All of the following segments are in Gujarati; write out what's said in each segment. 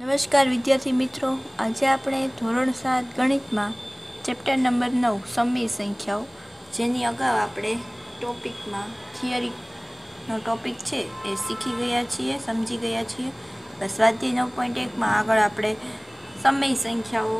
નમસ્કાર વિદ્યાર્થી મિત્રો. આજે આપણે ધોરણ સાત ગણિતમાં ચેપ્ટર નંબર નવ, સમય સંખ્યાઓ, જેની અગાઉ આપણે ટોપિકમાં થિયરીનો ટોપિક છે એ શીખી ગયા છીએ, સમજી ગયા છીએ. બસ સ્વાધ્યાય નવ પોઈન્ટ એકમાં આગળ આપણે સમય સંખ્યાઓ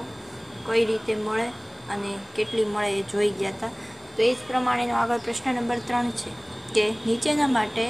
કઈ રીતે મળે અને કેટલી મળે એ જોઈ ગયા હતા. તો એ જ પ્રમાણેનો આગળ પ્રશ્ન નંબર ત્રણ છે કે નીચેના માટે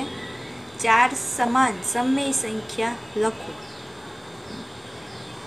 ચાર સમાન સમય સંખ્યા લખો.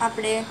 આપણે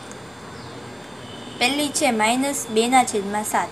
પહેલી છે માઇનસ બેના છેદમાં સાત.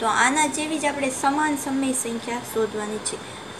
તો આના જેવી જ આપણે સમાન સમય સંખ્યા શોધવાની છે.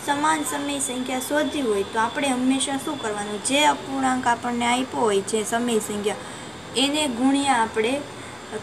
સમાન સમય સંખ્યા શોધવી હોય તો આપણે હંમેશા શું કરવાનું? જે અપૂર્ણાંક આપણને આપ્યો હોય, જે સમય સંખ્યા, એને ગુણ્યા આપણે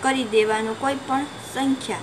કરી દેવાનું કોઈ પણ સંખ્યા.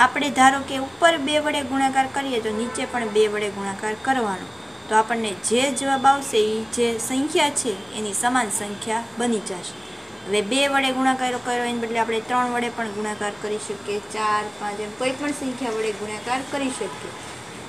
આપણે ધારો કે ઉપર બે વડે ગુણાકાર કરીએ તો નીચે પણ બે વડે ગુણાકાર કરવાનો. તો આપણને જે જવાબ આવશે એ જે સંખ્યા છે, એની સમાન સંખ્યા બની જશે. હવે બે વડે ગુણાકાર કર્યો એને બદલે આપણે ત્રણ વડે પણ ગુણાકાર કરી શકીએ, ચાર, પાંચ, એમ કોઈ પણ સંખ્યા વડે ગુણાકાર કરી શકીએ.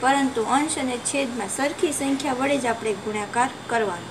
પરંતુ અંશ અને છેદમાં સરખી સંખ્યા વડે જ આપણે ગુણાકાર કરવાનો.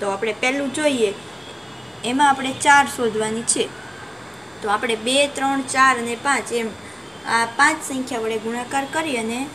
તો આપણે પહેલું જોઈએ, એમાં આપણે ચાર શોધવાની છે. તો આપણે બે, ત્રણ, ચાર અને પાંચ એમ આ પાંચ સંખ્યા વડે ગુણાકાર કરી અને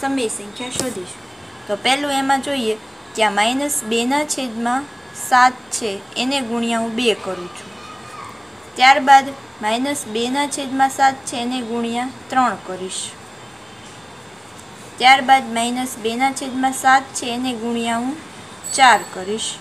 સમય સંખ્યા શોધીશું. તો પહેલું એમાં જોઈએ કે આ માઇનસ બેના છેદમાં સાત છે, એને ગુણ્યા હું બે કરું છું. ત્યારબાદ માઇનસ બેના છેદમાં સાત છે, એને ગુણ્યા ત્રણ કરીશ. ત્યારબાદ માઇનસ બેના છેદમાં સાત છે, એને ગુણ્યા હું ચાર કરીશ.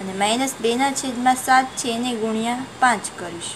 અને માઇનસ બેના છેદમાં સાત છે, એને ગુણ્યા પાંચ કરીશ.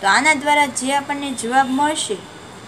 તો આના દ્વારા જે આપણને જવાબ મળશે,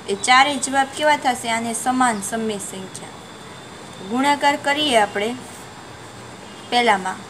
એ ચારેય જવાબ કેવા થશે? આને સમાન સમય સંખ્યા. ગુણાકાર કરીએ આપણે. પહેલામાં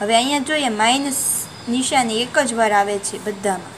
હવે અહીંયા જોઈએ માઇનસ નિશાની એક જ વાર આવે છે બધામાં.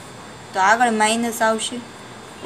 તો આગળ માઇનસ આવશે.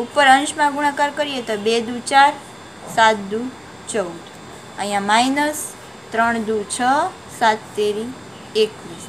ઉપર અંશમાં ગુણાકાર કરીએ તો બે દુ ચાર, સાત દુ ચૌદ. અહીંયા માઇનસ ત્રણ દુ છ, સાત તેરી એકવીસ.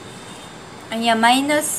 અહીંયા માઇનસ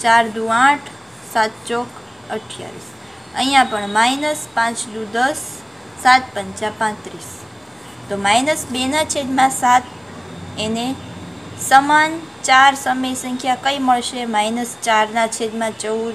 ચાર દુ આઠ, સાત ચોક અઠ્યાવીસ. અહીંયા પણ માઇનસ પાંચ દુ દસ, સાત પંચા પાંત્રીસ. તો માઇનસ બેના છેદમાં સાત, એને સમાન ચાર સમય સંખ્યા કઈ મળશે? માઇનસ ચારના છેદમાં ચૌદ,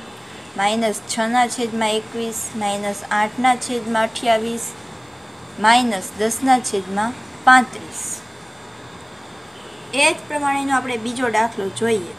માઇનસ છના છેદમાં એકવીસ, માઇનસ આઠના છેદમાં અઠ્યાવીસ, માઇનસ દસના છેદમાં પાંત્રીસ. એ જ પ્રમાણેનો આપણે બીજો દાખલો જોઈએ.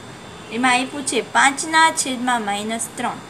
એમાં આપ્યું છે પાંચના છેદમાં માઇનસ ત્રણ.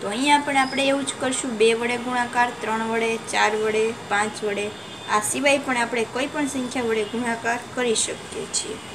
તો અહીંયા પણ આપણે એવું જ કરશું. બે વડે ગુણાકાર, ત્રણ વડે, ચાર વડે, પાંચ વડે. આ સિવાય પણ આપણે કોઈ પણ સંખ્યા વડે ગુણાકાર કરી શકીએ છીએ.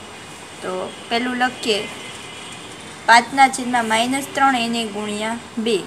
તો પહેલું લખીએ. પાંચના છેદમાં માઇનસ ત્રણ એને ગુણ્યા બે.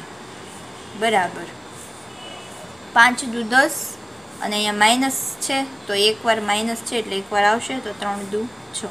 બરાબર. પાંચ દુ દસ અને અહીંયા માઇનસ છે, તો એકવાર માઇનસ છે એટલે એકવાર આવશે, તો ત્રણ દુ છ.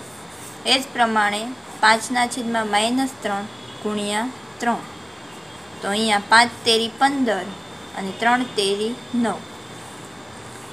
એ જ પ્રમાણે પાંચના છેદમાં માઇનસ ત્રણ ગુણ્યા ત્રણ. તો અહીંયા પાંચ તેરી પંદર અને ત્રણ તેરી નવ.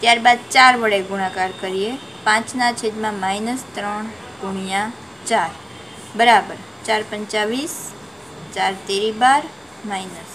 ત્યારબાદ ચાર વડે ગુણાકાર કરીએ. પાંચના છેદમાં માઇનસ ત્રણ ગુણ્યા ચાર. બરાબર. ચાર પંચાવીસ ચાર તેરી બાર, માઇનસ.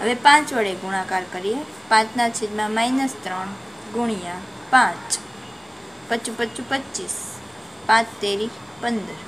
હવે પાંચ વડે ગુણાકાર કરીએ. પાંચના છેદમાં માઇનસ ત્રણ ગુણ્યા પાંચ. પચું પચું પચીસ. પાંચ તેરી પંદર.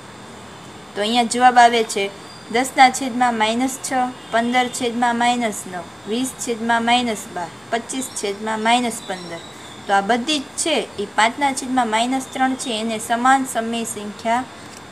તો અહીંયા જવાબ આવે છે દસના છેદમાં માઇનસ છ, પંદર છેદમાં માઇનસ નવ, વીસ છેદમાં માઇનસ બાર, પચીસ છેદમાં માઇનસ પંદર. તો આ બધી જ છે. એ પાંચના છેદમાં માઇનસ ત્રણ છે. એને સમાન સમય સંખ્યા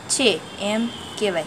છે એમ કહેવાય.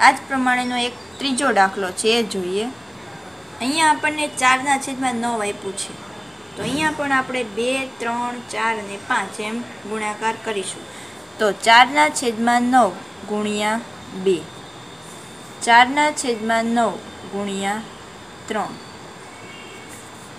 આ જ પ્રમાણેનો એક ત્રીજો દાખલો છે. એ જોઈએ. અહીંયા આપણને ચારના છેદમાં નવ આપ્યું છે. તો અહીંયા પણ આપણે બે, ત્રણ, ચાર અને પાંચ એમ ગુણાકાર કરીશું. તો ચારના છેદમાં નવ ગુણ્યા બે. ચારના છેદમાં નવ ગુણ્યા ત્રણ.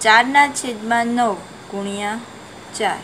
ચારના છેદમાં નવ ગુણ્યા ચાર.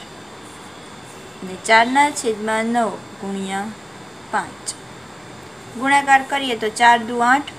અને ચારના છેદમાં નવ ગુણ્યા પાંચ. ગુણાકાર કરીએ તો ચાર દુ આઠ,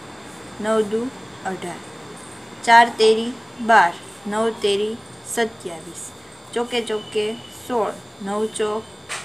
નવ દુ અઢાર. ચાર તેરી બાર, નવ તેરી સત્યાવીસ. ચોકે ચોકે સોળ, નવ ચોક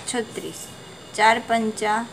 છત્રીસ. ચાર પંચા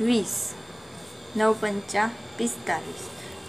વીસ, નવ પંચા પિસ્તાલીસ.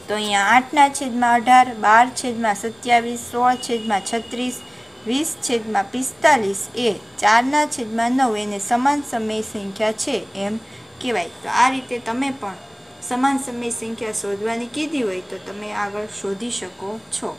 તો અહીંયા આઠના છેદમાં અઢાર, બાર છેદમાં સત્યાવીસ, સોળ છેદમાં છત્રીસ વીસ છેદમાં પિસ્તાલીસ એ ચારના છેદમાં નવ એને સમાન સમય સંખ્યા છે એમ કહેવાય. તો આ રીતે તમે પણ સમાન સમય સંખ્યા શોધવાની કીધી હોય તો તમે આગળ શોધી શકો છો.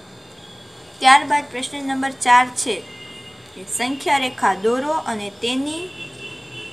ત્યારબાદ પ્રશ્ન નંબર ચાર છે સંખ્યા રેખા દોરો અને તેની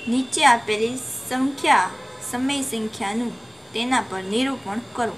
નીચે આપેલી સંખ્યા સમય સંખ્યાનું તેના પર નિરૂપણ કરો.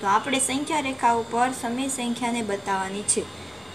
તો આપણે સંખ્યા રેખા ઉપર સમય સંખ્યાને બતાવવાની છે.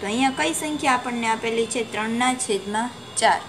તો અહીંયા કઈ સંખ્યા આપણને આપેલી છે? ત્રણના છેદમાં ચાર.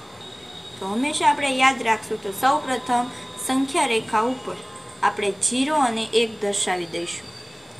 તો હંમેશા આપણે યાદ રાખશું તો સૌ પ્રથમ સંખ્યા રેખા ઉપર આપણે જીરો અને એક દર્શાવી દઈશું.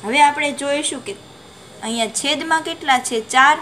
હવે આપણે જોઈશું કે અહીંયા છેદમાં કેટલા છે? ચાર.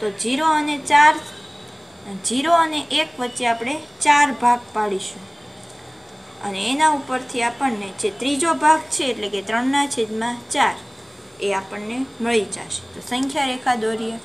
તો જીરો અને ચાર, જીરો અને એક વચ્ચે આપણે ચાર ભાગ પાડીશું. અને એના ઉપરથી આપણને જે ત્રીજો ભાગ છે, એટલે કે ત્રણના છેદમાં ચાર, એ આપણને મળી જશે. તો સંખ્યા રેખા દોરીએ.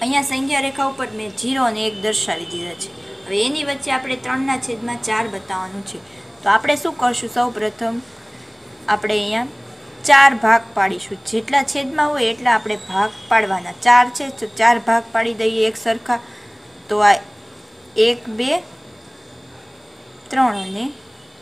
અહીંયા સંખ્યા રેખા ઉપર મેં જીરો અને એક દર્શાવી દીધા છે. હવે એની વચ્ચે આપણે ત્રણના છેદમાં ચાર બતાવવાનું છે. તો આપણે શું કરશું? સૌ આપણે અહીંયા ચાર ભાગ પાડીશું. જેટલા છેદમાં હોય એટલા આપણે ભાગ પાડવાના. ચાર છે તો ચાર ભાગ પાડી દઈએ એક સરખા. તો આ એક, બે, ત્રણ અને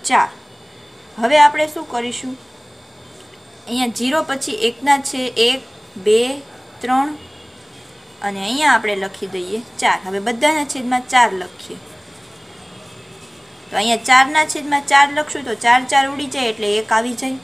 ચાર. હવે આપણે શું કરીશું? અહીંયા જીરો પછી એકના છે એક, બે, ત્રણ અને અહીંયા આપણે લખી દઈએ ચાર. હવે બધાના છેદમાં ચાર લખીએ. તો અહીંયા ચારના છેદમાં ચાર લખશું તો ચાર ચાર ઉડી જાય એટલે એક આવી જાય.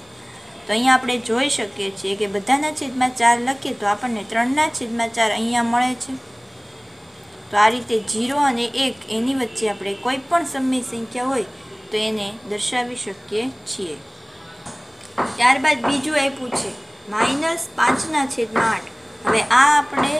તો અહીંયા આપણે જોઈ શકીએ છીએ કે બધાના છેદમાં ચાર લખીએ તો આપણને ત્રણના છેદમાં ચાર અહીંયા મળે છે. તો આ રીતે જીરો અને એક એની વચ્ચે આપણે કોઈ પણ સમય સંખ્યા હોય તો એને દર્શાવી શકીએ છીએ. ત્યારબાદ બીજું આપ્યું છે. માઇનસ પાંચના છેદમાં આઠ. હવે આ આપણે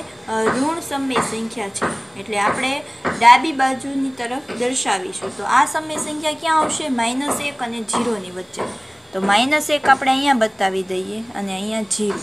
ઋણ સમય સંખ્યા છે. એટલે આપણે ડાબી બાજુની તરફ દર્શાવીશું. તો આ સમય સંખ્યા ક્યાં આવશે? માઇનસ એક અને જીરોની વચ્ચે. તો માઇનસ એક આપણે અહીંયા બતાવી દઈએ અને અહીંયા જીરો.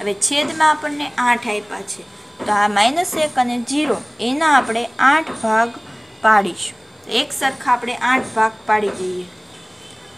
હવે છેદમાં આપણને આઠ આપ્યા છે. તો આ માઇનસ એક અને જીરો, એના આપણે આઠ ભાગ પાડીશું. એક સરખા આપણે આઠ ભાગ પાડી દઈએ.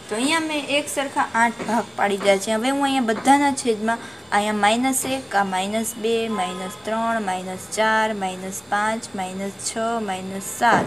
તો અહીંયા મેં એક સરખા આઠ ભાગ પાડી દીધા છે. હવે હું અહીંયા બધાના છેદમાં અહીંયા માઇનસ એક, આ માઇનસ બે, માઇનસ ત્રણ, માઇનસ ચાર, માઇનસ પાંચ, માઇનસ છ, માઇનસ સાત.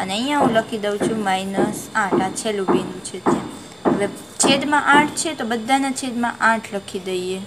અને અહીંયા હું લખી દઉં છું માઇનસ આઠ. આ છેલ્લું બિંદુ છે ત્યાં. હવે છેદમાં આઠ છે તો બધાના છેદમાં આઠ લખી દઈએ.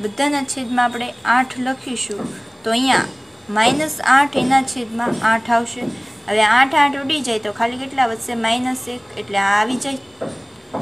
બધાના છેદમાં આપણે આઠ લખીશું તો અહીંયા માઇનસ આઠ એના છેદમાં આઠ આવશે. હવે આઠ આઠ ઉડી જાય તો ખાલી કેટલા વધશે? માઇનસ એક, એટલે આ આવી જાય.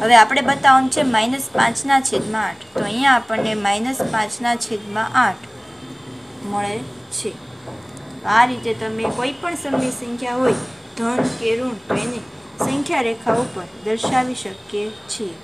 હવે આપણે બતાવવાનું છે માઇનસ પાંચના છેદમાં આઠ. તો અહીંયા આપણને માઇનસ પાંચના છેદમાં આઠ મળે છે. આ રીતે તમે કોઈ પણ સમય સંખ્યા હોય, ધન કે ઋણ તો એને સંખ્યા રેખા ઉપર દર્શાવી શકીએ છીએ.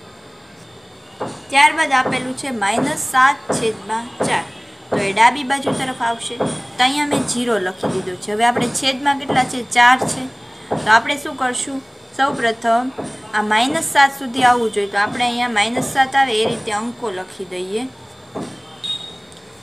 ત્યારબાદ આપેલું છે માઇનસ સાત છેદમાં ચાર. તો એ ડાબી બાજુ તરફ આવશે. તો અહીંયા મેં જીરો લખી દીધો છે. હવે આપણે છેદમાં કેટલા છે? ચાર છે. તો આપણે શું કરશું? સૌ પ્રથમ આ માઇનસ સાત સુધી આવવું જોઈએ. તો આપણે અહીંયા માઇનસ સાત આવે એ રીતે અંકો લખી દઈએ.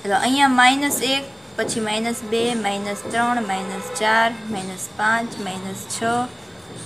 એટલે અહીંયા માઇનસ એક, પછી માઇનસ બે, માઇનસ ત્રણ, માઇનસ ચાર, માઇનસ પાંચ, માઇનસ છ,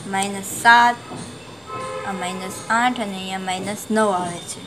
માઇનસ સાત, આ માઇનસ આઠ અને અહીંયા માઇનસ નવ આવે છે.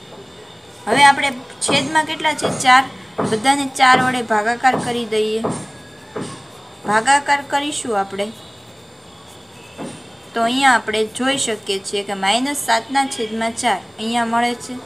હવે આપણે છેદમાં કેટલા છે? ચાર. બધાને ચાર વડે ભાગાકાર કરી દઈએ. ભાગાકાર કરીશું આપણે. તો અહીંયા આપણે જોઈ શકીએ છીએ કે માઇનસ સાતના છેદમાં ચાર અહીંયા મળે છે.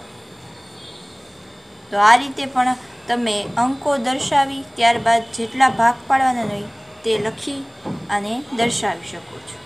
તો આ રીતે પણ તમે અંકો દર્શાવી ત્યારબાદ જેટલા ભાગ પાડવાના હોય તે લખી અને દર્શાવી શકો છો.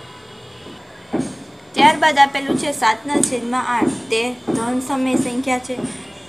ત્યારબાદ આપેલું છે સાતના છેદમાં આઠ. તે ધન સમય સંખ્યા છે.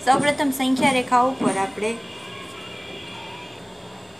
સૌપ્રથમ સંખ્યા રેખા ઉપર આપણે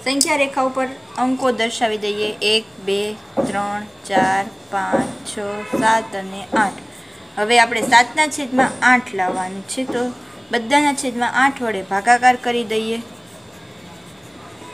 સંખ્યા રેખા ઉપર અંકો દર્શાવી દઈએ. એક, બે, ત્રણ, ચાર, પાંચ, છ, સાત અને આઠ. હવે આપણે સાતના છેદમાં આઠ લાવવાનું છે તો બધાના છેદમાં આઠ વડે ભાગાકાર કરી દઈએ.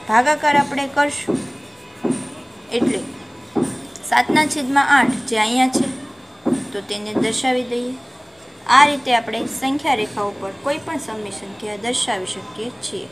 ભાગાકાર આપણે કરશું. એટલે સાતના છેદમાં આઠ જે અહીંયા છે તો તેને દર્શાવી દઈએ. આ રીતે આપણે સંખ્યા રેખા ઉપર કોઈ પણ સમય સંખ્યા દર્શાવી શકીએ છીએ.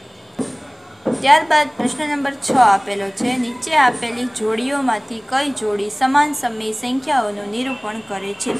ત્યારબાદ પ્રશ્ન નંબર છ આપેલો છે. નીચે આપેલી જોડીઓમાંથી કઈ જોડી સમાન સમય સંખ્યાઓનું નિરૂપણ કરે છે?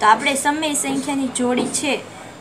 તો આપણે સમય સંખ્યાની જોડી છે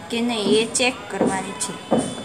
કે નહીં એ ચેક કરવાની છે.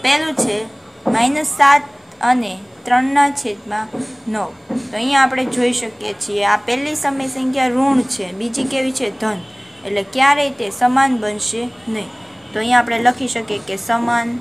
પહેલું છે માઇનસ સાત અને ત્રણના છેદમાં નવ. તો અહીંયા આપણે જોઈ શકીએ છીએ આ પહેલી સમય સંખ્યા ઋણ છે, બીજી કેવી છે? ધન. એટલે ક્યારેય તે સમાન બનશે નહીં. તો અહીંયા આપણે લખી શકીએ કે સમાન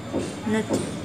નથી.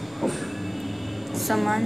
સમાન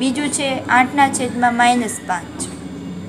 બીજું છે આઠના છેદમાં માઇનસ પાંચ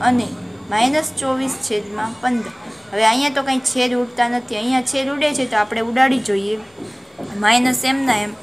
અને માઇનસ ચોવીસ છેદમાં પંદર. હવે અહીંયા તો કંઈ છેદ ઉડતા નથી. અહીંયા છેદ ઉડે છે તો આપણે ઉડાડી જોઈએ. માઇનસ એમના એમ.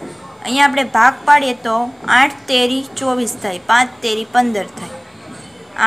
અહીંયા આપણે ભાગ પાડીએ તો આઠ તેરી ચોવીસ થાય, પાંચ તેરી પંદર થાય.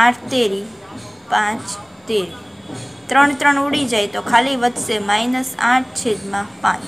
આઠ તેરી, પાંચ તેરી. ત્રણ ત્રણ ઉડી જાય તો ખાલી વધશે માઇનસ આઠ છેદમાં પાંચ.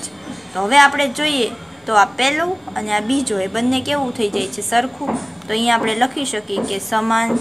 તો હવે આપણે જોઈએ તો આ પહેલું અને આ બીજો, એ બંને કેવું થઈ જાય છે સરખું? તો અહીંયા આપણે લખી શકીએ કે સમાન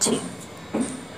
છે.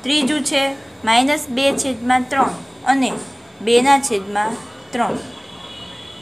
ત્રીજું છે, માઇનસ બે છેદમાં ત્રણ અને બેના છેદમાં ત્રણ.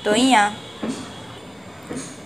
તો અહીંયા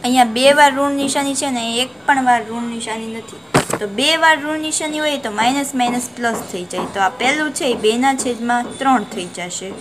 અહીંયા બે વાર ઋણ નિશાની છે ને એક પણ વાર ઋણ નિશાની નથી. તો બે વાર ઋણ નિશાની હોય તો માઇનસ માઇનસ પ્લસ થઈ જાય. તો આ પહેલું છે, એ બેના છેદમાં ત્રણ થઈ જશે.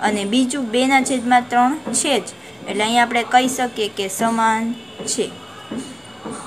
અને બીજું બેના છેદમાં ત્રણ છે જ. એટલે અહીંયા આપણે કહી શકીએ કે સમાન છે.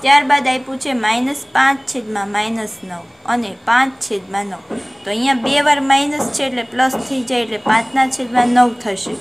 ત્યારબાદ આપ્યું છે માઇનસ પાંચ છેદમાં માઇનસ નવ અને પાંચ છેદમાં નવ. તો અહીંયા બે વાર માઇનસ છે એટલે પ્લસ થઈ જાય એટલે પાંચના છેદમાં નવ થશે.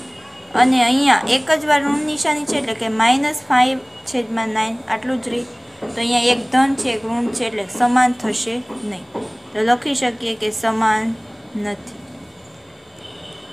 અને અહીંયા એક જ વાર ઋણ નિશાની છે એટલે કે માઇનસ ફાઇવ છેદમાં નાઇન, આટલું જ રહી. તો અહીંયા એક ધન છે, એક ઋણ છે એટલે સમાન થશે નહીં. તો લખી શકીએ કે સમાન નથી.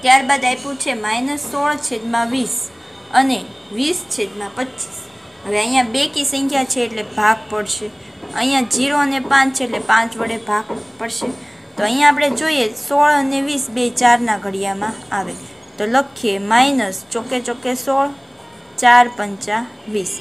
ત્યારબાદ આપ્યું છે માઇનસ સોળ છેદમાં વીસ. અને વીસ છેદમાં પચીસ. હવે અહીંયા બે કી સંખ્યા છે એટલે ભાગ પડશે. અહીંયા જીરો અને પાંચ છે એટલે પાંચ વડે ભાગ પડશે. તો અહીંયા આપણે જોઈએ સોળ અને વીસ બે ચારના ઘડિયામાં આવે. તો લખીએ માઇનસ ચોકે ચોકે સોળ, ચાર પંચા વીસ.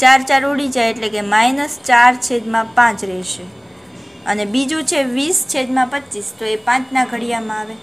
ચાર ચાર ઉડી જાય એટલે કે માઇનસ ચાર છેદમાં પાંચ રહેશે. અને બીજું છે વીસ છેદમાં પચીસ, તો એ પાંચના ઘડિયામાં આવે.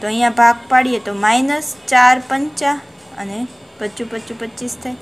તો અહીંયા ભાગ પાડીએ તો માઇનસ ચાર પંચા અને પચું પચું પચીસ થાય.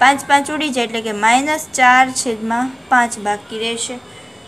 પાંચ પાંચ ઉડી જાય એટલે કે માઇનસ ચાર છેદમાં પાંચ બાકી રહેશે.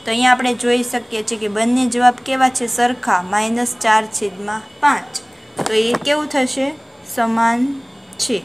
તો અહીંયા આપણે જોઈ શકીએ છીએ કે બંને જવાબ કેવા છે? સરખા. માઇનસ ચાર છેદમાં પાંચ. તો એ કેવું થશે? સમાન છે.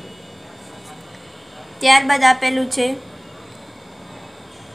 ત્યારબાદ આપેલું છે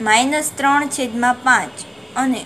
માઇનસ ત્રણ છેદમાં પાંચ અને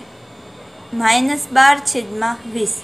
માઇનસ બાર છેદમાં વીસ.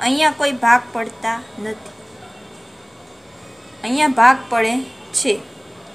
અહીંયા કોઈ ભાગ પડતા નથી. અહીંયા ભાગ પડે છે.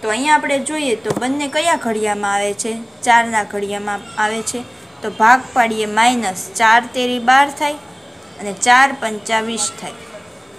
તો અહીંયા આપણે જોઈએ તો બંને કયા ઘડિયામાં આવે છે? ચારના ઘડિયામાં આવે છે. તો ભાગ પાડીએ માઇનસ ચાર તેરી બાર થાય અને ચાર પંચાવીસ થાય.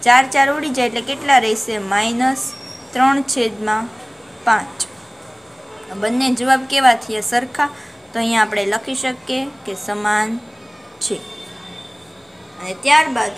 ચાર ચાર ઉડી જાય એટલે કેટલા રહેશે? માઇનસ ત્રણ છેદમાં પાંચ. બંને જવાબ કેવા થયા સરખા? તો અહીંયા આપણે લખી શકીએ કે સમાન છે. અને ત્યારબાદ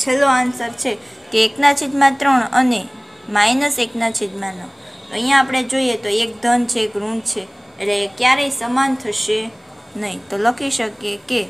છેલ્લો આન્સર છે કે એકના છેદમાં ત્રણ અને માઇનસ એકના છેદમાં નવ અહીંયા આપણે જોઈએ તો એક ધન છે, એક ઋણ છે. એટલે ક્યારેય સમાન થશે નહીં. તો લખી શકીએ કે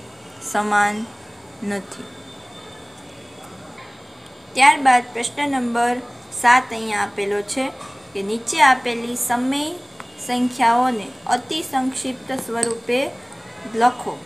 સમાન નથી. ત્યારબાદ પ્રશ્ન નંબર સાત અહીંયા આપેલો છે કે નીચે આપેલી સમય સંખ્યાઓને અતિ સંક્ષિપ્ત સ્વરૂપે લખો.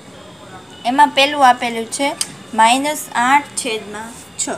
એમાં પહેલું આપેલું છે માઇનસ આઠ છેદમાં છ.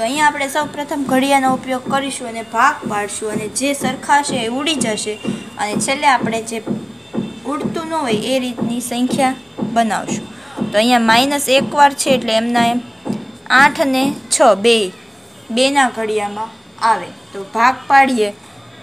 તો અહીંયા આપણે સૌ પ્રથમ ઘડિયાનો ઉપયોગ કરીશું અને ભાગ પાડશું અને જે સરખાશે એ ઉડી જશે. અને છેલ્લે આપણે જે ઉડતું ન હોય એ રીતની સંખ્યા બનાવશું. તો અહીંયા માઇનસ એકવાર છે એટલે એમના એમ આઠ અને છ, બે. બેના ઘડિયામાં આવે. તો ભાગ પાડીએ.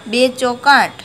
બે ચોક આઠ,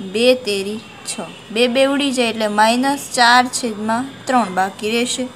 બે તેરી છ. બે બે ઉડી જાય એટલે માઇનસ ચાર છેદમાં ત્રણ બાકી રહેશે.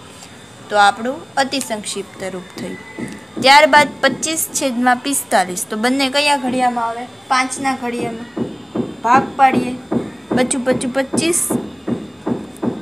તો આપણું અતિ સંક્ષિપ્ત રૂપ થયું. ત્યારબાદ પચીસ છેદમાં પિસ્તાલીસ. તો બંને કયા ઘડિયામાં આવે? પાંચના ઘડિયામાં ભાગ પાડીએ. પચું પચું પચીસ.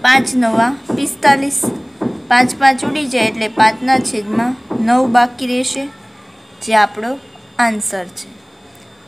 પાંચ નવા પિસ્તાલીસ. પાંચ પાંચ ઉડી જાય એટલે પાંચના છેદમાં નવ બાકી રહેશે. જે આપણો આન્સર છે.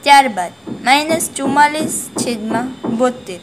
ત્યારબાદ માઇનસ ચુમ્માલીસ છેદમાં બોતેર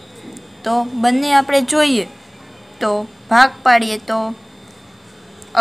તો બંને આપણે જોઈએ. તો ભાગ પાડીએ તો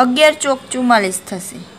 અગિયાર ચોક ચુમ્માલીસ થશે.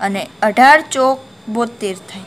અને અઢાર ચોક બોતેર થાય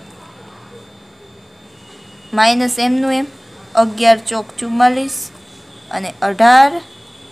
માઇનસ એમનું એમ, અગિયાર ચોક ચુમ્માલીસ અને અઢાર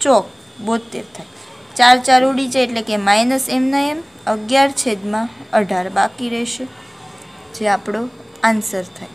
ચોક બોતેર થાય ચાર ચાર ઉડી જાય એટલે કે માઇનસ એમના એમ, અગિયાર છેદમાં અઢાર બાકી રહેશે. જે આપણો આન્સર થાય.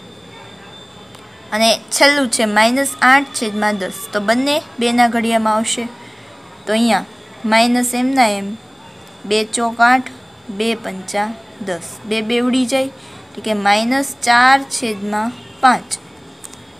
અને છેલ્લું છે, માઇનસ આઠ છેદમાં દસ. તો બંને બેના ઘડિયામાં આવશે. તો અહીંયા માઇનસ એમના એમ, બે ચોક આઠ બે પંચા દસ. બે બે ઉડી જાય એટલે કે માઇનસ ચાર છેદમાં પાંચ.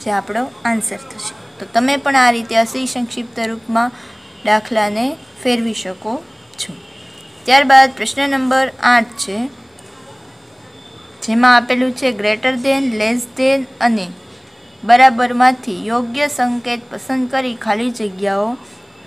જે આપણો આન્સર થશે. તો તમે પણ આ રીતે અસી સંક્ષિપ્ત રૂપમાં દાખલાને ફેરવી શકો છો. ત્યારબાદ પ્રશ્ન નંબર આઠ છે. જેમાં આપેલું છે ગ્રેટર દેન, લેસ દેન અને બરાબરમાંથી યોગ્ય સંકેત પસંદ કરી ખાલી જગ્યાઓ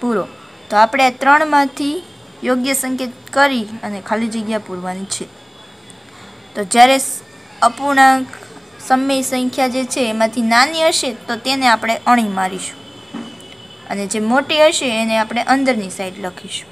પૂરો. તો આપણે ત્રણમાંથી યોગ્ય સંકેત કરી અને ખાલી જગ્યા પૂરવાની છે. તો જ્યારે અપૂર્ણાંક સમય સંખ્યા જે છે એમાંથી નાની હશે તો તેને આપણે અણી મારીશું. અને જે મોટી હશે એને આપણે અંદરની સાઈડ લખીશું.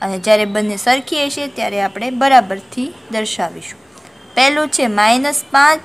અને જ્યારે બંને સરખી હશે ત્યારે આપણે બરાબરથી દર્શાવીશું. પહેલું છે માઇનસ પાંચ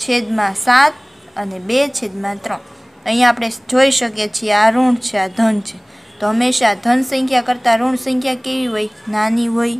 છેદમાં સાત અને બે છેદમાં ત્રણ. અહીંયા આપણે જોઈ શકીએ છીએ આ ઋણ છે, આ ધન છે. તો હંમેશા ધન સંખ્યા કરતાં ઋણ સંખ્યા કેવી હોય? નાની હોય.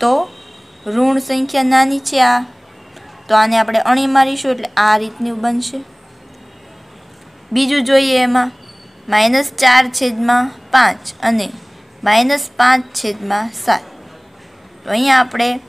તો ઋણ સંખ્યા નાની છે આ. તો આને આપણે અણી મારીશું એટલે આ રીતની બનશે. બીજું જોઈએ એમાં. માઇનસ ચાર છેદમાં પાંચ અને માઇનસ પાંચ છેદમાં સાત. તો અહીંયા આપણે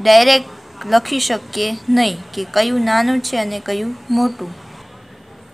ડાયરેક્ટ લખી શકીએ નહીં કે કયું નાનું છે અને કયું મોટું.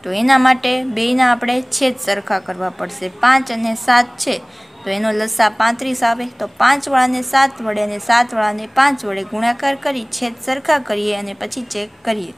તો એના માટે બેયના આપણે છેદ સરખા કરવા પડશે. પાંચ અને સાત છે, તો એનો લસા પાંત્રીસ આવે. તો પાંચવાળાને સાત વડે અને સાતવાળાને પાંચ વડે ગુણાકાર કરી છેદ સરખા કરીએ અને પછી ચેક કરીએ.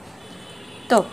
તો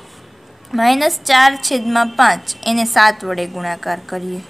માઇનસ ચાર છેદમાં પાંચ, એને સાત વડે ગુણાકાર કરીએ.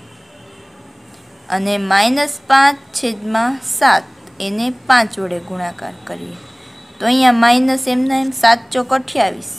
અને માઇનસ પાંચ છેદમાં સાત, એને પાંચ વડે ગુણાકાર કરીએ. તો અહીંયા માઇનસ એમના એમ સાત ચોક અઠ્યાવીસ,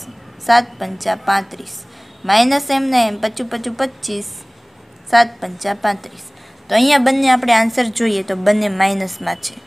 સાત પંચા પાંત્રીસ. માઇનસ એમને એમ પચું પચું પચીસ, સાત પંચા પાંત્રીસ. તો અહીંયા બંને આપણે આન્સર જોઈએ તો બંને માઇનસમાં છે.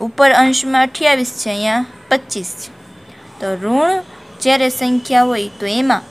ઉપર અંશમાં અઠ્યાવીસ છે, અહીંયા પચીસ છે. તો ઋણ જ્યારે સંખ્યા હોય તો એમાં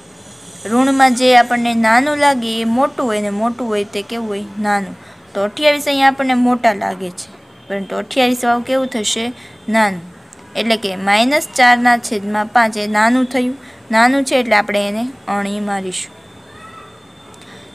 ઋણમાં જે આપણને નાનું લાગે એ મોટું હોય ને મોટું હોય તે કેવું હોય? નાનું. તો અઠ્યાવીસ અહીંયા આપણને મોટા લાગે છે. પરંતુ અઠ્યાવીસ વાળું કેવું થશે? નાનું. એટલે કે માઇનસ ચારના છેદમાં પાંચ એ નાનું થયું. નાનું છે એટલે આપણે એને અણી મારીશું.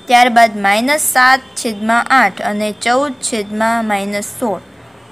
ત્યારબાદ માઇનસ સાત છેદમાં આઠ અને ચૌદ છેદમાં માઇનસ સોળ.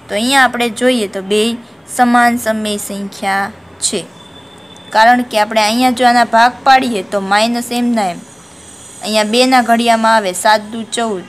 તો અહીંયા આપણે જોઈએ તો બે સમાન સમય સંખ્યા છે. કારણ કે આપણે અહીંયા જો આના ભાગ પાડીએ તો માઇનસ એમના એમ. અહીંયા બેના ઘડિયામાં આવે સાત દુ ચૌદ,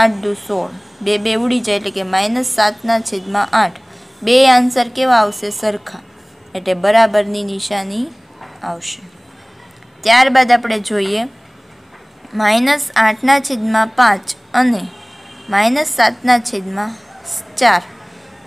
આઠ દુ સોળ. બે બે ઉડી જાય એટલે કે માઇનસ સાતના છેદમાં આઠ. બે આન્સર કેવા આવશે સરખા. એટલે બરાબરની નિશાની આવશે. ત્યારબાદ આપણે જોઈએ માઇનસ આઠના છેદમાં પાંચ અને માઇનસ સાતના છેદમાં ચાર.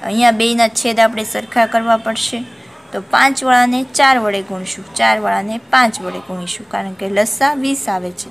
અહીંયા બેના છેદ આપણે સરખા કરવા પડશે. તો પાંચવાળાને ચાર વડે ગુણીશું. ચારવાળાને પાંચ વડે ગુણીશું, કારણ કે લસ્સા વીસ આવે છે.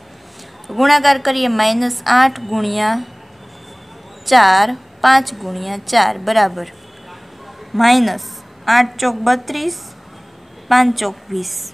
ગુણાકાર કરીએ માઇનસ આઠ ગુણ્યા ચાર, પાંચ ગુણ્યા ચાર, બરાબર. માઇનસ આઠ ચોક બત્રીસ, પાંચ ચોક વીસ.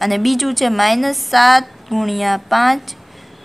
અને બીજું છે માઇનસ સાત ગુણ્યા પાંચ,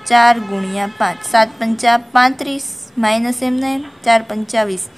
ચાર ગુણ્યા પાંચ. સાત પંચા પાંત્રીસ, માઇનસ એમને એમ ચાર પંચાવીસ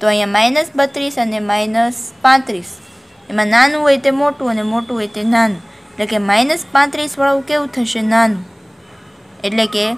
તો અહીંયા માઇનસ બત્રીસ અને માઇનસ પાંત્રીસ. એમાં નાનું હોય તે મોટું અને મોટું હોય તે નાનું. એટલે કે માઇનસ પાંત્રીસવાળું કેવું થશે નાનું? એટલે કે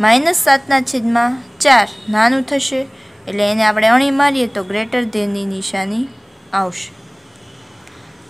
માઇનસ સાતના છેદમાં ચાર નાનું થશે. એટલે એને આપણે અણી મારીએ તો ગ્રેટર ધેનની નિશાની આવશે.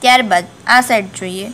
ત્યારબાદ આ સાઈડ જોઈએ.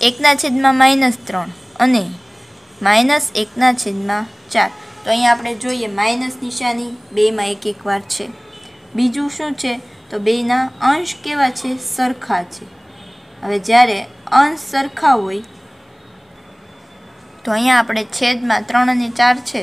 એકના છેદમાં માઇનસ ત્રણ. અને માઇનસ એકના છેદમાં ચાર. તો અહીંયા આપણે જોઈએ માઇનસ નિશાની બેમાં એક એક વાર છે. બીજું શું છે? તો બેના અંશ કેવા છે? સરખા છે. હવે જ્યારે અંશ સરખા હોય, તો અહીંયા આપણે છેદમાં ત્રણ અને ચાર છે.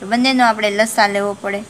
તો બંનેનો આપણે લસા લેવો પડે.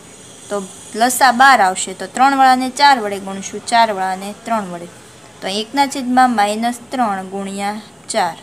તો લસા બાર આવશે. તો ત્રણવાળાને ચાર વડે ગુણીશું. ચારવાળાને ત્રણ વડે. તો એકના છેદમાં માઇનસ ત્રણ ગુણ્યા ચાર.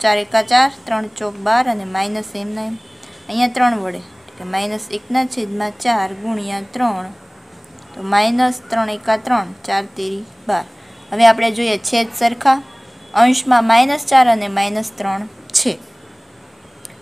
ચાર એકા ચાર, ત્રણ ચોક બાર અને માઇનસ એમના એમ. અહીંયા ત્રણ વડે. કે માઇનસ એકના છેદમાં ચાર ગુણ્યા ત્રણ. તો માઇનસ ત્રણ એકા ત્રણ, ચાર તેરી બાર. હવે આપણે જોઈએ છેદ સરખા. અંશમાં માઇનસ ચાર અને માઇનસ ત્રણ છે.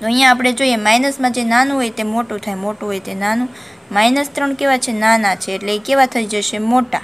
તો અહીંયા આપણે જોઈએ માઇનસમાં જે નાનું હોય તે મોટું થાય. મોટું હોય તે નાનું. માઇનસ ત્રણ કેવા છે? નાના છે. એટલે એ કેવા થઈ જશે? મોટા.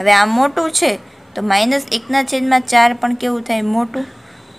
હવે આ મોટું છે, તો માઇનસ એકના છેદમાં ચાર પણ કેવું થાય? મોટું.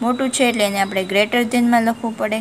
મોટું છે એટલે એને આપણે ગ્રેટર ધેનમાં લખવું પડે.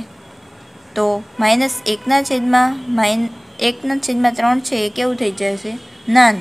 તો માઇનસ એકના છેદમાં માઇન, એકના છેદમાં ત્રણ છે, એ કેવું થઈ જશે? નાન.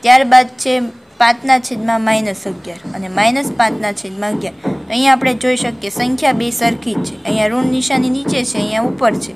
ત્યારબાદ છે પાંચના છેદમાં માઇનસ અગિયાર અને માઇનસ પાંચના છેદમાં અગિયાર. અહીંયા આપણે જોઈ શકીએ, સંખ્યા બે સરખી જ છે. અહીંયા ઋણ નિશાની નીચે છે, અહીંયા ઉપર છે.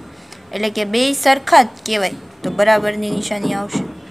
એટલે કે બે સરખા જ કહેવાય. તો બરાબરની નિશાની આવશે.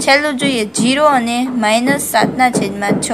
છેલ્લું જોઈએ જીરો અને માઇનસ સાતના છેદમાં છ.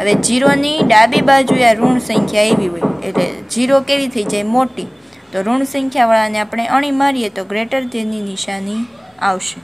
હવે જીરોની ડાબી બાજુએ આ ઋણ સંખ્યા એવી હોય, એટલે જીરો કેવી થઈ જાય? મોટી. તો ઋણ સંખ્યાવાળાને આપણે અણી મારીએ તો ગ્રેટર ધેનની નિશાની આવશે.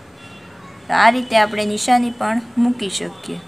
તો આ રીતે આપણે નિશાની પણ મૂકી શકીએ.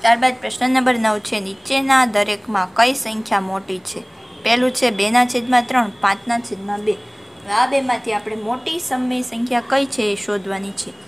ત્યારબાદ પ્રશ્ન નંબર નવ છે, નીચેના દરેકમાં કઈ સંખ્યા મોટી છે? પહેલું છે બેના છેદમાં ત્રણ, પાંચના છેદમાં બે. આ બેમાંથી આપણે મોટી સમય સંખ્યા કઈ છે એ શોધવાની છે.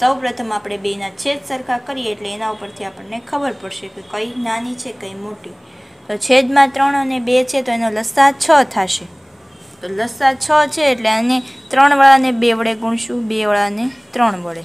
સૌ પ્રથમ આપણે બેના છેદ સરખા કરીએ એટલે એના ઉપરથી આપણને ખબર પડશે કે કઈ નાની છે, કઈ મોટી. તો છેદમાં ત્રણ અને બે છે, તો એનો લસા છ થશે. તો લસા છ છે એટલે આને ત્રણ વાળાને બે વડે ગુણશું, બે વાળાને ત્રણ વડે.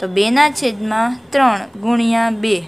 તો બેના છેદમાં ત્રણ ગુણ્યા બે.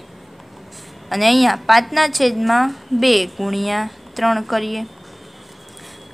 અને અહીંયા પાંચના છેદમાં બે ગુણ્યા ત્રણ કરીએ.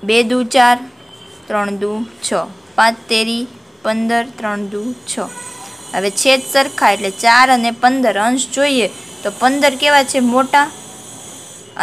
બે દુ ચાર, ત્રણ દુ છ. પાંચ તેરી, પંદર, ત્રણ દુ છ. હવે છેદ સરખા એટલે ચાર અને પંદર અંશ જોઈએ તો પંદર કેવા છે? મોટા.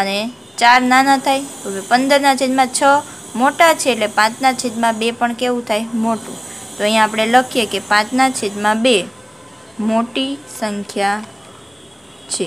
અને ચાર નાના થાય હવે પંદરના છેદમાં છ મોટા છે એટલે પાંચના છેદમાં બે પણ કેવું થાય? મોટું. તો અહીંયા આપણે લખીએ કે પાંચના છેદમાં બે મોટી સંખ્યા છે.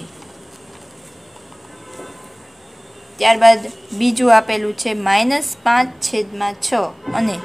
ત્યારબાદ બીજું આપેલું છે માઇનસ પાંચ છેદમાં છ અને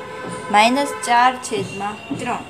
માઇનસ ચાર છેદમાં ત્રણ.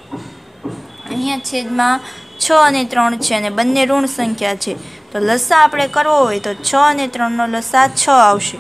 અહીંયા છેદમાં છ અને ત્રણ છે અને બંને ઋણ સંખ્યા છે. તો લસા આપણે કરવો હોય તો છ અને ત્રણનો લસા છ આવશે.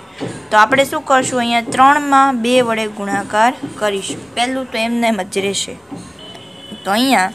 તો આપણે શું કરશું? અહીંયા ત્રણમાં બે વડે ગુણાકાર કરીશું. પહેલું તો એમને જ રહેશે. તો અહીંયા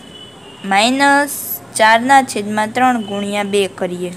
માઇનસ ચારના છેદમાં ત્રણ ગુણ્યા બે કરીએ.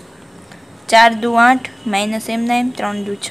ચાર દુ આઠ, માઇનસ એમના એમ ત્રણ દુ છ.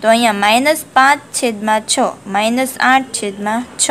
તો અહીંયા માઇનસ પાંચ છેદમાં છ, માઇનસ આઠ છેદમાં છ.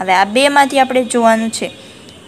હવે આ બેમાંથી આપણે જોવાનું છે.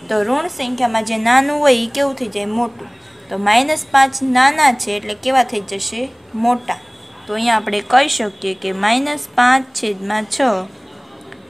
તો ઋણ સંખ્યામાં જે નાનું હોય એ કેવું થઈ જાય? મોટું. તો માઇનસ પાંચ નાના છે એટલે કેવા થઈ જશે? મોટા. તો અહીંયા આપણે કહી શકીએ કે માઇનસ પાંચ છેદમાં છ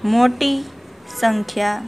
મોટી સંખ્યા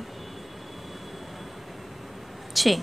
છે.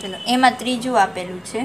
ચલો, એમાં ત્રીજું આપેલું છે.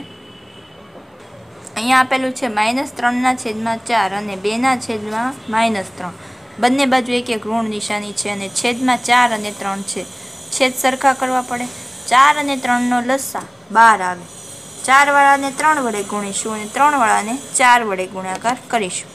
અહીંયા આપેલું છે માઇનસ ત્રણના છેદમાં ચાર અને બેના છેદમાં માઇનસ ત્રણ. બંને બાજુ એક એક ઋણ નિશાની છે અને છેદમાં ચાર અને ત્રણ છે. છેદ સરખા કરવા પડે. ચાર અને ત્રણનો લસ્સા બાર આવે. ચાર વાળાને ત્રણ વડે ગુણીશું અને ત્રણ વાળાને ચાર વડે ગુણાકાર કરીશું.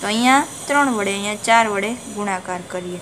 તો અહીંયા ત્રણ વડે, અહીંયા ચાર વડે ગુણાકાર કરીએ.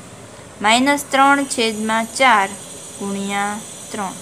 માઇનસ ત્રણ છેદમાં ચાર ગુણ્યા ત્રણ.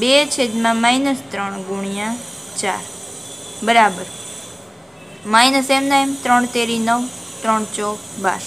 બે છેદમાં માઇનસ ત્રણ ગુણ્યા ચાર. બરાબર. માઇનસ એમના એમ ત્રણ તેરી નવ, ત્રણ ચોક બાર.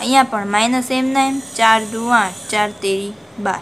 અહીંયા પણ માઇનસ એમના એમ ચાર દુ આઠ ચાર તેરી, બાર.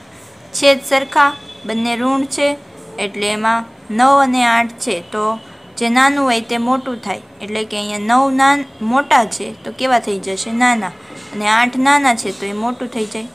છેદ સરખા, બંને ઋણ છે, એટલે એમાં નવ અને આઠ છે. તો જે નાનું હોય તે મોટું થાય. એટલે કે અહીંયા નવ નાન મોટા છે, તો કેવા થઈ જશે? નાના. અને આઠ નાના છે, તો એ મોટું થઈ જાય.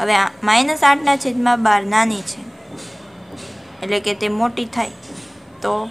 હવે માઇનસ આઠના છેદમાં બાર નાની છે. એટલે કે તે મોટી થાય. તો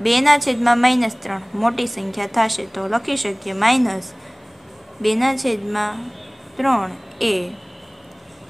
બેના છેદમાં માઇનસ ત્રણ, મોટી સંખ્યા થશે. તો લખી શકીએ માઇનસ બેના છેદમાં ત્રણ એ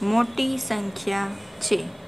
મોટી સંખ્યા છે.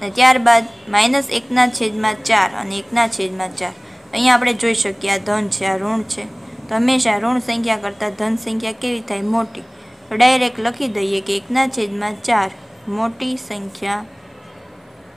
અને ત્યારબાદ માઇનસ એકના છેદમાં ચાર અને એકના છેદમાં ચાર. અહીંયા આપણે જોઈ શકીએ આ ધન છે, આ ઋણ છે. તો હંમેશા ઋણ સંખ્યા કરતાં ધન સંખ્યા કેવી થાય? મોટી. તો ડાયરેક્ટ લખી દઈએ કે એકના છેદમાં ચાર મોટી સંખ્યા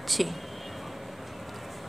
છે.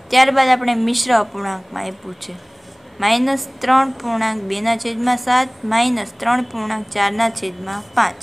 ત્યારબાદ આપણે મિશ્ર અપૂર્ણાંકમાં આપ્યું છે. માઇનસ ત્રણ પૂર્ણાંક બેના છેદમાં સાત માઇનસ ત્રણ પૂર્ણાંક ચારના છેદમાં પાંચ.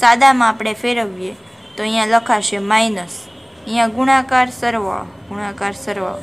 સાદામાં આપણે ફેરવીએ તો અહીંયા લખાશે માઇનસ અહીંયા ગુણાકાર સરવાળો ગુણાકાર સરવાળો.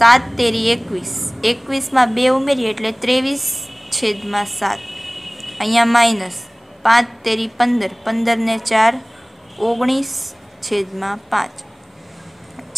સાત તેરી એકવીસ. એકવીસમાં બે ઉમેરીએ એટલે ત્રેવીસ છેદમાં સાત. અહીંયા માઇનસ પાંચ તેરી પંદર. પંદરને ચાર, ઓગણીસ છેદમાં પાંચ.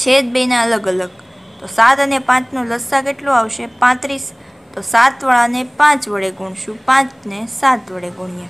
છેદ બેના અલગ અલગ. તો સાત અને પાંચનો લસ્સા કેટલો આવશે? પાંત્રીસ. તો સાતવાળાને પાંચ વડે ગુણશું. પાંચને સાત વડે ગુણીએ.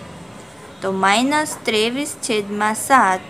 તો માઇનસ ત્રેવીસ છેદમાં સાત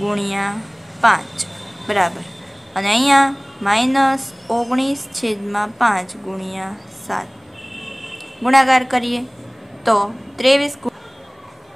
ગુણ્યા પાંચ. બરાબર. અને અહીંયા માઇનસ ઓગણીસ છેદમાં પાંચ ગુણ્યા સાત. ગુણાકાર કરીએ તો ત્રેવીસ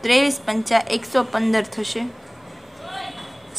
ત્રેવીસ પંચા એકસો પંદર થશે.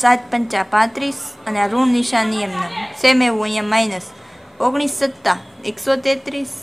સાત પંચા પાંત્રીસ અને આ ઋણ નિશાની એમને. સેમ એવું અહીંયા માઇનસ ઓગણીસ સત્તા એકસો તેત્રીસ,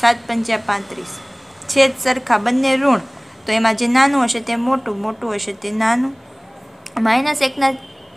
સાત પંચા પાંત્રીસ. છેદ સરખા બંને ઋણ. તો એમાં જે નાનું હશે તે મોટું મોટું હશે તે નાનું. માઇનસ એકના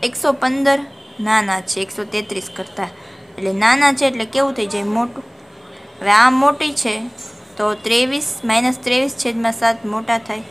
એકસો પંદર, નાના છે, એકસો તેત્રીસ કરતાં. એટલે નાના છે એટલે કેવું થઈ જાય મોટું. હવે આ મોટી છે, તો ત્રેવીસ માઇનસ ત્રેવીસ છેદમાં સાત મોટા થાય.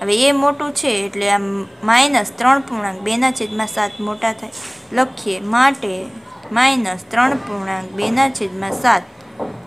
હવે એ મોટું છે એટલે આ માઇનસ ત્રણ પૂર્ણાંક બેના છેદમાં સાત મોટા થાય. લખીએ, માટે માઇનસ ત્રણ પૂર્ણાંક બેના છેદમાં સાત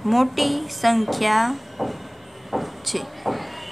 મોટી સંખ્યા છે.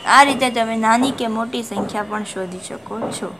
આ રીતે તમે નાની કે મોટી સંખ્યા પણ શોધી શકો છો.